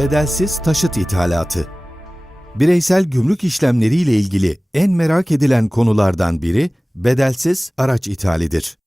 Bedelsiz taşıt ithalatı. Bireysel gümrük işlemleriyle ilgili en merak edilen konulardan biri bedelsiz araç ithalidir.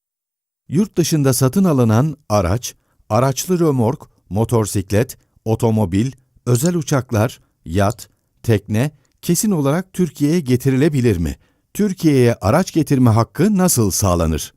Yurt dışında satın alınan araç, araçlı römork, motorsiklet, otomobil, özel uçaklar, yat, tekne kesin olarak Türkiye'ye getirilebilir mi? Türkiye'ye araç getirme hakkı nasıl sağlanır?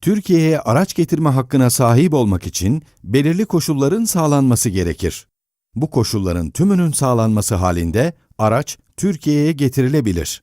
Türkiye'ye araç getirme hakkına sahip olmak için belirli koşulların sağlanması gerekir. Bu koşulların tümünün sağlanması halinde araç Türkiye'ye getirilebilir.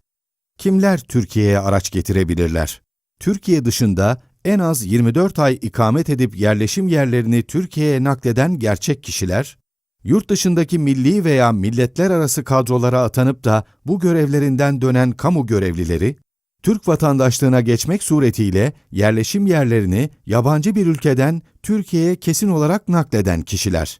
Kimler Türkiye'ye araç getirebilirler? Türkiye dışında en az 24 ay ikamet edip yerleşim yerlerini Türkiye'ye nakleden gerçek kişiler, yurt dışındaki milli veya milletler arası kadrolara atanıp da bu görevlerinden dönen kamu görevlileri, Türk vatandaşlığına geçmek suretiyle yerleşim yerlerini yabancı bir ülkeden Türkiye'ye kesin olarak nakleden kişiler.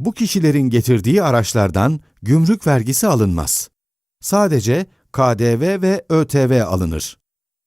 Bu kişilerin getirdiği araçlardan gümrük vergisi alınmaz. Sadece KDV ve ÖTV alınır.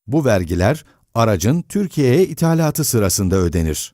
Bu vergiler aracın Türkiye'ye ithalatı sırasında ödenir.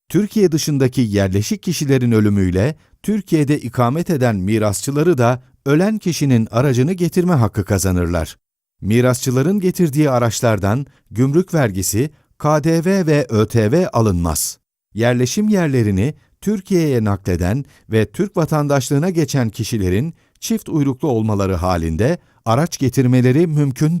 Türkiye dışındaki yerleşik kişilerin ölümüyle Türkiye'de ikamet eden mirasçıları da ölen kişinin aracını getirme hakkı kazanırlar. Mirasçıların getirdiği araçlardan gümrük vergisi, KDV ve ÖTV alınmaz. Yerleşim yerlerini Türkiye'ye nakleden ve Türk vatandaşlığına geçen kişilerin çift uyruklu olmaları halinde araç getirmeleri mümkün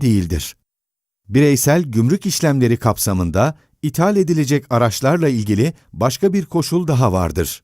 değildir. Bireysel gümrük işlemleri kapsamında ithal edilecek araçlarla ilgili başka bir koşul daha vardır.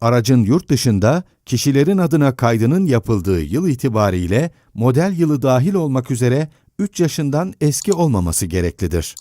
Aracın yurt dışında kişilerin adına kaydının yapıldığı yıl itibariyle model yılı dahil olmak üzere 3 yaşından eski olmaması gereklidir.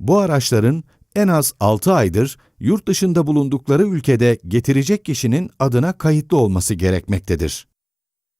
Bu araçların en az 6 aydır yurt dışında bulundukları ülkede getirecek kişinin adına kayıtlı olması gerekmektedir.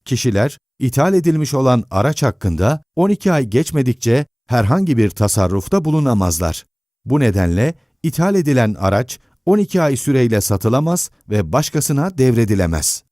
Kişiler, ithal edilmiş olan araç hakkında 12 ay geçmedikçe herhangi bir tasarrufta bulunamazlar. Bu nedenle ithal edilen araç 12 ay süreyle satılamaz ve başkasına devredilemez.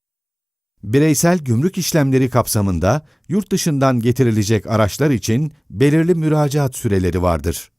Bireysel gümrük işlemleri kapsamında yurt dışından getirilecek araçlar için belirli müracaat süreleri vardır.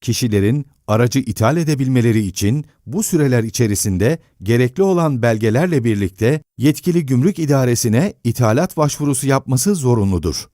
Kişilerin aracı ithal edebilmeleri için bu süreler içerisinde gerekli olan belgelerle birlikte yetkili gümrük idaresine ithalat başvurusu yapması zorunludur.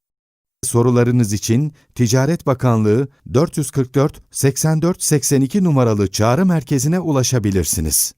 Sorularınız için Ticaret Bakanlığı 444 84 82 numaralı çağrı merkezine ulaşabilirsiniz.